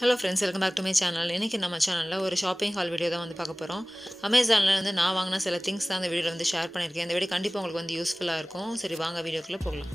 Hello friends welcome back to my channel இன்றைக்கி நம்ம சேனலில் ஒரு ஷாப்பிங் ஹால் வீடியோ தான் வந்து பார்க்க போகிறோம் அமேசானில் வந்து நான் வாங்கின சில திங்ஸ் தான் அந்த வீடியோவில் வந்து ஷேர் பண்ணியிருக்கேன். இந்த வீடியோ கண்டிப்பாக உங்களுக்கு வந்து யூஸ்ஃபுல்லாக இருக்கும். சரி வாங்க வீடியோக்குள்ளே போகலாம்.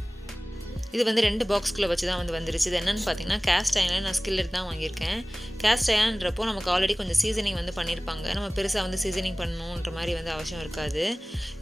இது வந்து ரெண்டு பாக்ஸ்குள்ளே வச்சு தான் வந்து வந்துருச்சு. இது என்னென்னு பார்த்தீங்கன்னா கேஸ்ட் அயனில் நான் ஸ்கில்லட் தான் வாங்கியிருக்கேன். கேஸ்ட் அயன்றப்போ நமக்கு ஆல்ரெடி கொஞ்சம் சீசனிங் வந்து பண்ணியிருப்பாங்க. நம்ம பெருசாக வந்து சீசனிங் பண்ணணுன்ற மாதிரி வந்து அவசியம் இருக்காது.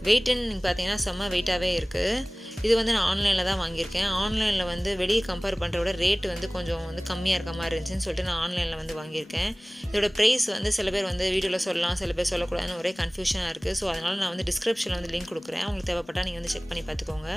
வெயிட்டுன்னு பார்த்தீங்கன்னா செம்ம வெயிட்டாகவே இருக்குது இது வந்து நான் ஆன்லைனில் தான் வாங்கியிருக்கேன். ஆன்லைனில் வந்து வெளியே கம்பேர் பண்ணுறத விட ரேட் வந்து கொஞ்சம் வந்து கம்மியாக இருக்க மாதிரி இருந்துச்சுன்னு சொல்லிட்டு நான் ஆன்லைனில் வந்து வாங்கியிருக்கேன். இதோட ப்ரைஸ் வந்து சில பேர் வந்து வீடியோவில் சொல்லலாம் சில பேர் சொல்லக்கூடாதுன்னு ஒரே கன்ஃபியூஷனாக இருக்குது ஸோ அதனால் நான் வந்து டிஸ்கிரிப்ஷனில் வந்து லிங்க் கொடுக்குறேன். உங்களுக்கு தேவைப்பட்டால் நீங்கள் வந்து செக் பண்ணி பார்த்துக்கோங்க.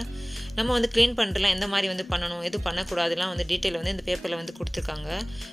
நம்ம வந்து க்ளீன் பண்ணுறலாம் எந்த மாதிரி வந்து பண்ணணும் எது பண்ணக்கூடாதுலாம் வந்து டீட்டெயில் வந்து இந்த பேப்பரில் வந்து கொடுத்துருக்காங்க.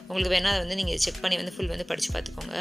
உங்களுக்கு வேணால் அதை வந்து நீங்கள் செக் பண்ணி வந்து ஃபுல் வந்து படித்து பார்த்துக்கோங்க.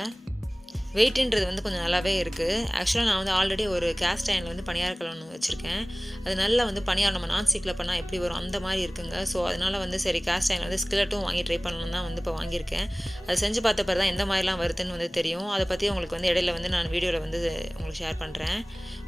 வெயிட்டுன்றது வந்து கொஞ்சம் நல்லாவே இருக்குது ஆக்சுவலாக நான் வந்து ஆல்ரெடி ஒரு கேஸ்ட் அயனில் வந்து பணியார் கலன் வச்சுருக்கேன். அது நல்லா வந்து பணியார் நம்ம நான் சீக்கில் பண்ணால் எப்படி வரும்? அந்த மாதிரி இருக்குங்க. ஸோ அதனால் வந்து சரி கேஸ்ட் அயனில் வந்து ஸ்கிலட்டும் வாங்கி ட்ரை பண்ணணும் தான் வந்து இப்போ வாங்கியிருக்கேன். அது செஞ்சு பார்த்த பிறகு தான் எந்த மாதிரிலாம் வருதுன்னு வந்து தெரியும். அதை பற்றி உங்களுக்கு வந்து இடையில வந்து நான் வீடியோவில் வந்து உங்களுக்கு ஷேர் பண்ணுறேன்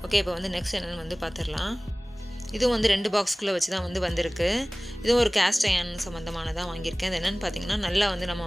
ஓகே இப்போ வந்து நெக்ஸ்ட் என்னென்னு வந்து பார்த்துடலாம். இதுவும் வந்து ரெண்டு பாக்ஸ்குள்ளே வச்சு தான் வந்து வந்திருக்கு. இதுவும் ஒரு கேஸ்ட் அயன் சம்மந்தமானதாக வாங்கியிருக்கேன். அது என்னென்னு பார்த்தீங்கன்னா நல்லா வந்து நம்ம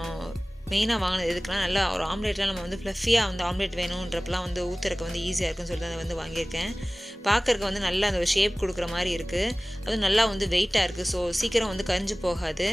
மெயினாக வாங்கினது எதுக்குன்னா நல்லா ஒரு ஆம்லேட்லாம் நம்ம வந்து ஃப்ளஃபியாக வந்து ஆம்லேட் வேணுன்றப்பெல்லாம் வந்து ஊற்றுறக்கு வந்து ஈஸியாக இருக்குன்னு சொல்லிட்டு அதை வந்து வாங்கியிருக்கேன். பார்க்குறக்கு வந்து நல்லா அந்த ஷேப் கொடுக்குற மாதிரி இருக்குது அதுவும் நல்லா வந்து வெயிட்டாக இருக்குது ஸோ சீக்கிரம் வந்து கரிஞ்சு போகாது.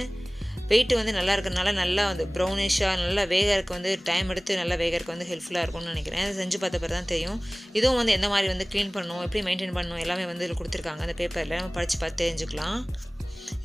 வெயிட் வந்து நல்லா இருக்கிறனால நல்லா வந்து ப்ரௌனிஷாக நல்லா வேகறதுக்கு வந்து டைம் எடுத்து நல்லா வேகறதுக்கு வந்து ஹெல்ப்ஃபுல்லாக இருக்கும்னு நினைக்கிறேன். அதை செஞ்சு பார்த்த பிறகு தான் தெரியும். இதுவும் வந்து எந்த மாதிரி வந்து க்ளீன் பண்ணணும் எப்படி மெயின்டைன் பண்ணணும் எல்லாமே வந்து இதில் கொடுத்துருக்காங்க. அந்த பேப்பரில் நம்ம படித்து பார்த்து தெரிஞ்சுக்கலாம்.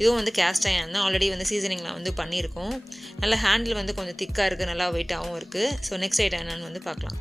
இதுவும் வந்து கேஸ்ட் அயன் தான். ஆல்ரெடி வந்து சீசனிங்கில் வந்து பண்ணியிருக்கோம். நல்லா ஹேண்டில் வந்து கொஞ்சம் திக்காக இருக்குது நல்லா வெயிட்டாகவும் இருக்குது ஸோ நெக்ஸ்ட் ஐட்டம் என்னென்னு வந்து பார்க்கலாம்.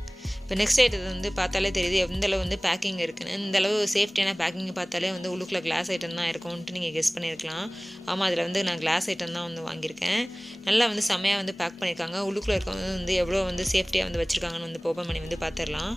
இப்போ நெக்ஸ்ட் ஐட்டத்தை வந்து பார்த்தாலே தெரியுது எந்தளவு வந்து பேக்கிங் இருக்குன்னு. இந்தளவு சேஃப்டியான பேக்கிங் பார்த்தாலே வந்து உள்ளுக்குள்ள கிளாஸ் ஐட்டம் தான் இருக்கும்ன்ட்டு நீங்கள் கெஸ் பண்ணியிருக்கலாம். ஆமாம் அதில் வந்து நான் கிளாஸ் ஐட்டம் தான் வந்து வாங்கியிருக்கேன். நல்லா வந்து செம்மையாக வந்து பேக் பண்ணியிருக்காங்க. உள்ளுக்குள்ளே இருக்கவங்க வந்து எவ்வளோ வந்து சேஃப்டியாக வந்து வச்சுருக்காங்கன்னு வந்து ஓப்பன் பண்ணி வந்து பார்த்துடலாம்.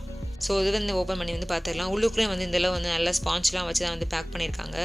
ஸோ இது வந்து ஓப்பன் பண்ணி வந்து பார்த்துடலாம். உள்ளுக்குள்ளே வந்து இந்த அளவு வந்து நல்லா ஸ்பான்ச்லாம் வச்சு தான் வந்து பேக் பண்ணியிருக்காங்க.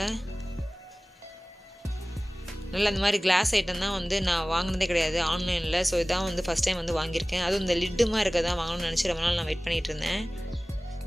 நல்ல அந்த மாதிரி கிளாஸ் ஐட்டம் தான் வந்து நான் வாங்கினதே கிடையாது ஆன்லைனில் ஸோ இதான் வந்து ஃபஸ்ட் டைம் வந்து வாங்கியிருக்கேன். அதுவும் இந்த லிட்டுமாக இருக்க தான் வாங்கணும்னு நினச்சி ரொம்ப நாள் நான் வெயிட் பண்ணிகிட்டு இருந்தேன்.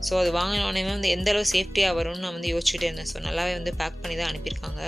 ஸோ அது வாங்கின உடனே வந்து எந்த அளவு சேஃப்டியாக வரும்னு நான் வந்து யோசிச்சுட்டே இருந்தேன். ஸோ நல்லாவே வந்து பேக் பண்ணி தான் அனுப்பியிருக்காங்க.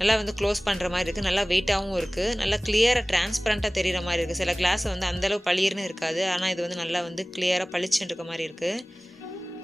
நல்லா வந்து க்ளோஸ் பண்ணுற மாதிரி இருக்குது நல்லா வெயிட்டாகவும் இருக்குது நல்லா கிளியராக டிரான்ஸ்பரண்ட்டாக தெரிகிற மாதிரி இருக்குது சில கிளாஸ் வந்து அந்தளவு பளிர்னு இருக்காது. ஆனால் இது வந்து நல்லா வந்து கிளியராக பளிச்சுன்னு இருக்க மாதிரி இருக்குது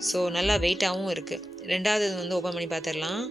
ஸோ நல்லா வெயிட்டாகவும் இருக்குது ரெண்டாவது இது வந்து ஓப்பன் பண்ணி பார்த்துடலாம்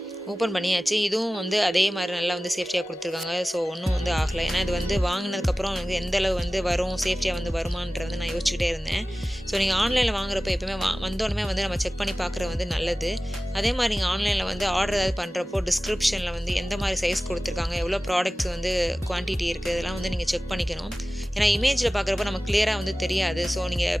ஓப்பன் பண்ணியாச்சு. இதுவும் வந்து அதே மாதிரி நல்லா வந்து சேஃப்டியாக கொடுத்துருக்காங்க. ஸோ ஒன்றும் வந்து ஆகலை. ஏன்னா இது வந்து வாங்கினதுக்கப்புறம் எனக்கு எந்த அளவு வந்து வரும் சேஃப்டியாக வந்து வருமானது வந்து நான் யோசிச்சுக்கிட்டே இருந்தேன். ஸோ நீங்கள் ஆன்லைனில் வாங்குறப்ப எப்பவுமே வா வந்தோடனே வந்து நம்ம செக் பண்ணி பார்க்குறது வந்து நல்லது. அதே மாதிரி நீங்கள் ஆன்லைனில் வந்து ஆர்டர் ஏதாவது பண்ணுறப்போ டிஸ்கிரிப்ஷனில் வந்து எந்த மாதிரி சைஸ் கொடுத்துருக்காங்க எவ்வளோ ப்ராடக்ட்ஸ் வந்து குவான்டிட்டி இருக்குது இதெல்லாம் வந்து நீங்கள் செக் பண்ணிக்கணும். ஏன்னா இமேஜில் பார்க்குறப்ப நம்ம கிளியராக வந்து தெரியாது. ஸோ நீங்கள்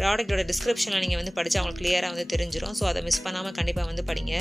ப்ராடக்ட்டோட டிஸ்கிரிப்ஷனில் நீங்கள் வந்து படித்து அவங்களுக்கு கிளியராக வந்து தெரிஞ்சிடும் ஸோ அதை மிஸ் பண்ணாமல் கண்டிப்பாக வந்து படிங்க.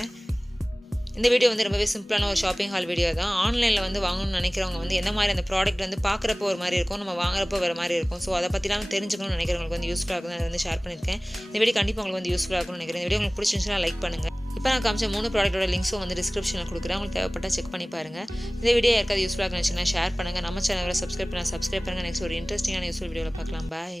இந்த வீடியோ வந்து ரொம்பவே சிம்பிளான ஒரு ஷாப்பிங் ஹால் வீடியோ தான். ஆன்லைனில் வந்து வாங்கணும்னு நினைக்கிறவங்க வந்து எந்த மாதிரி அந்த ப்ராடக்ட் வந்து பார்க்குறப்போ ஒரு மாதிரி இருக்கும் நம்ம வாங்குறப்போ வேறு மாதிரி இருக்கும். ஸோ அதை பற்றிலாம் தெரிஞ்சுக்கணும்னு நினைக்கிறவங்களுக்கு வந்து யூஸ்ஃபுல்லாக இருக்கும் அதை வந்து ஷேர் பண்ணியிருக்கேன். இந்த வீடியோ கண்டிப்பாக உங்களுக்கு வந்து யூஸ்ஃபுல்லாக இருக்கும்னு நினைக்கிறேன். இந்த வீடியோ உங்களுக்கு பிடிச்சிருந்துச்சுன்னா லைக் பண்ணுங்கள் இப்போ நான் காமிச்ச மூணு ப்ராடக்ட்டோட லிங்க்ஸும் வந்து டிஸ்கிரிப்ஷனில் கொடுக்குறேன். உங்களுக்கு தேவைப்பட்டால் செக் பண்ணி பாருங்கள் இந்த வீடியோ யாருக்காவது யூஸ்ஃபுல்லாக இருந்துச்சுன்னா ஷேர் பண்ணுங்கள் நம்ம சேனலில் சப்ஸ்கிரைப் பண்ண சப்ஸ்கிரைப் பண்ணுங்கள் நெக்ஸ்ட் ஒரு இன்ட்ரெஸ்டிங்கான யூஸ்ஃபுல் வீடியோவில் பார்க்கலாம். பாய்